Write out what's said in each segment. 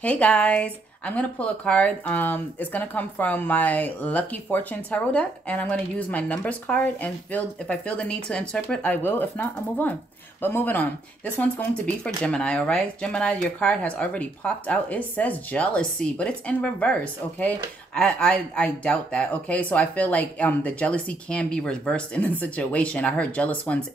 Hey guys, I'm going to pull a card. Um, it's going to come from my Lucky Fortune Tarot deck. And I'm going to use my numbers card. And feel, if I feel the need to interpret, I will. If not, I'll move on. But moving on. This one's going to be for Gemini, all right? Gemini, your card has already popped out. It says jealousy, but it's in reverse, okay? I, I, I doubt that, okay? So I feel like um the jealousy can be reversed in the situation. I heard jealous ones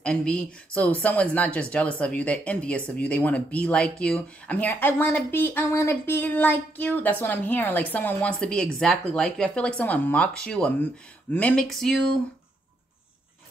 envy. So someone's not just jealous of you, they're envious of you. They want to be like you. I'm hearing, I want to be, I want to be like you. That's what I'm hearing. Like someone wants to be exactly like you. I feel like someone mocks you or mimics you.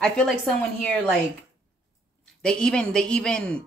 I feel like someone here, like, they even they even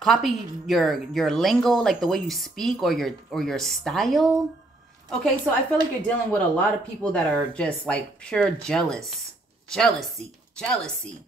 copy your your lingo, like the way you speak or your or your style. Okay, so I feel like you're dealing with a lot of people that are just like pure jealous. Jealousy. Jealousy.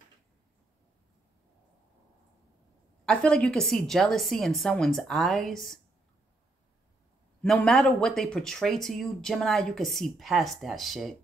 I feel like you could see jealousy in someone's eyes. No matter what they portray to you, Gemini, you can see past that shit.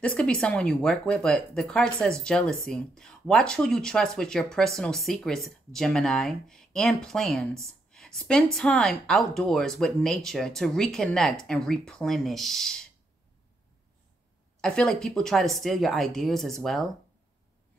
this could be someone you work with, but the card says jealousy. Watch who you trust with your personal secrets, Gemini, and plans. Spend time outdoors with nature to reconnect and replenish. I feel like people try to steal your ideas as well.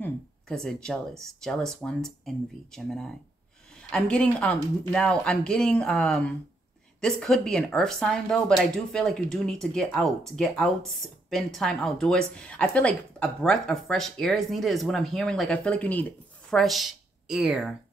Hmm, because they're jealous. Jealous ones envy, Gemini. I'm getting, um, now I'm getting, um, this could be an earth sign though, but I do feel like you do need to get out. Get out, spend time outdoors. I feel like a breath of fresh air is needed is what I'm hearing. Like I feel like you need fresh air.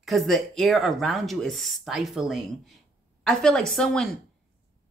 Because the air around you is stifling. I feel like someone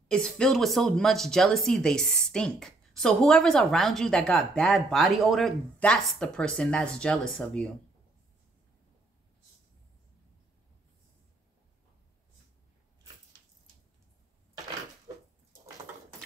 is filled with so much jealousy, they stink. So whoever's around you that got bad body odor, that's the person that's jealous of you.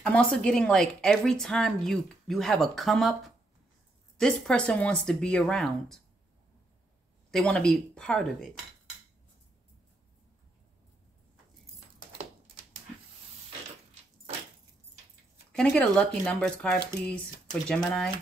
I'm also getting like every time you you have a come up, this person wants to be around. They want to be part of it. Can I get a lucky numbers card, please, for Gemini?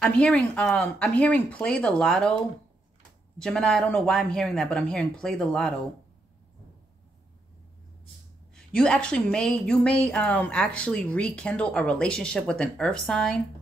I'm hearing um I'm hearing play the lotto. Gemini, I don't know why I'm hearing that, but I'm hearing play the lotto you actually may you may um actually rekindle a relationship with an earth sign.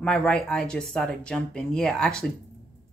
My right eye just started jumping. Yeah actually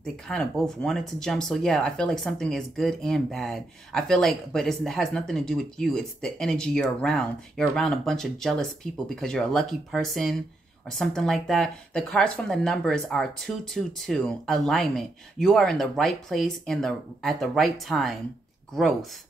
they kind of both wanted to jump. So yeah i feel like something is good and bad. I feel like but it has nothing to do with you. It's the energy you're around. You're around a bunch of jealous people because you're a lucky person or something like that. The cards from the numbers are 222, alignment. You are in the right place in the at the right time, growth.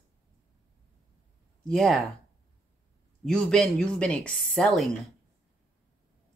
Yeah. You've been you've been excelling.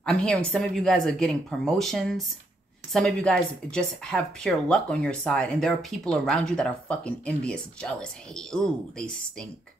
I'm hearing some of you guys are getting promotions. Some of you guys just have pure luck on your side and there are people around you that are fucking envious, jealous. Hey, ooh, they stink.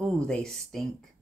Ooh, they stink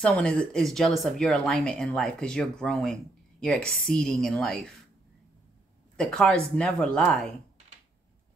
someone is, is jealous of your alignment in life because you're growing, you're exceeding in life. The cards never lie.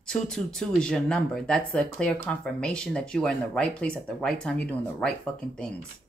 222 is your number. That's a clear confirmation that you are in the right place at the right time. You're doing the right fucking things.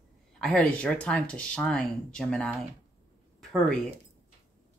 I heard it's your time to shine, Gemini. Period.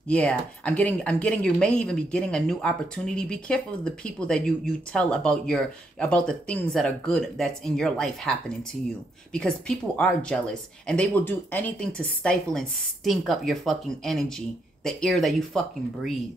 Yeah, I'm getting I'm getting you may even be getting a new opportunity. Be careful of the people that you you tell about your about the things that are good that's in your life happening to you because people are jealous and they will do anything to stifle and stink up your fucking energy, the air that you fucking breathe.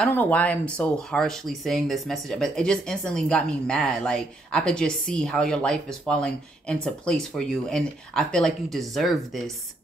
I don't know why I'm so harshly saying this message, but it just instantly got me mad. Like I could just see how your life is falling into place for you. And I feel like you deserve this.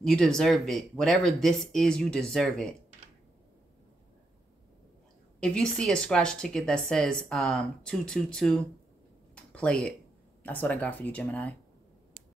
You deserve it. Whatever this is, you deserve it. If you see a scratch ticket that says um 222, play it. That's what I got for you, Gemini.